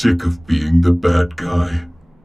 sick of being the bad guy.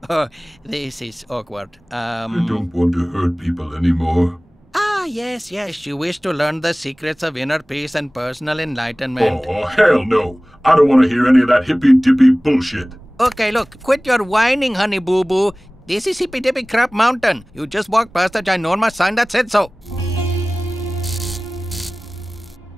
Oh, this is awkward. I Um. don't want to hurt people anymore. Ah, yes, yes. You wish to learn the secrets of inner peace and personal enlightenment. Oh, hell no. I don't want to hear any of that hippy dippy bullshit. Okay, look, quit your whining, honey boo boo. This is Hippy Dippy Crap Mountain. You just walked past a ginormous sign that said so.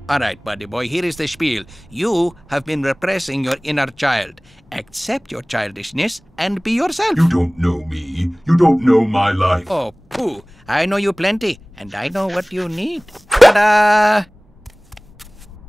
Alright, buddy boy, here is the spiel. You have been repressing your inner child. Accept your childishness and be yourself. You don't know me. You don't know my life. Oh, pooh. I know you plenty, and I know what you need. Ta-da!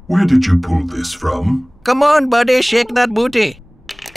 Where did you pull this from? Come on, buddy, shake that booty.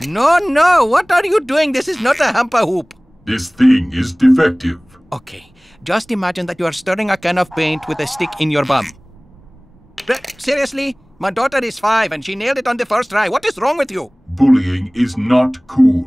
No, no, what are you doing? This is not a hamper hoop. This thing is defective. Okay, just imagine that you are stirring a can of paint with a stick in your bum. Seriously? My daughter is five and she nailed it on the first try. What is wrong with you? Bullying is not cool.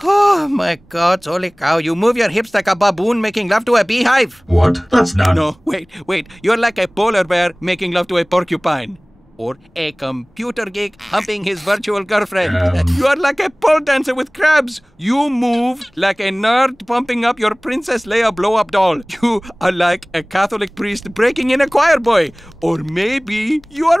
Oh my god, holy cow, you move your hips like a baboon making love to a beehive. What? That's not. No, wait, wait, you're like a polar bear making love to a porcupine. Or a computer geek humping his virtual girlfriend. Um. You are like a pole dancer with crabs. You move like a nerd pumping up your Princess Leia blow up doll. You are like a Catholic priest breaking in a choir boy. Or maybe you are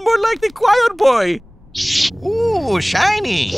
more like the choir boy. Ooh, shiny.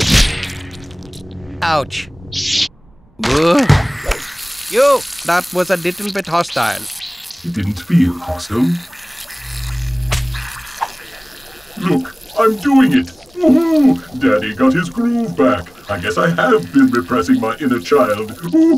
Ouch. Ugh. You, that was a little bit hostile. It didn't feel hostile. Look, I'm doing it. Woohoo! Daddy got his groove back. I guess I have been repressing my inner child. Ooh,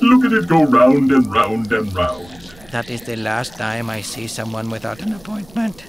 look at it go round and round and round. That is the last time I see someone without an appointment.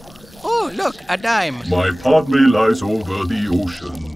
Look, a dime. My Padme lies over the ocean.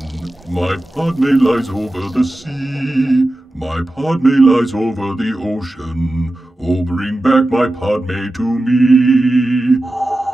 My Padme lies over the sea. My Padme lies over the ocean. Oh, bring back my Padme to me.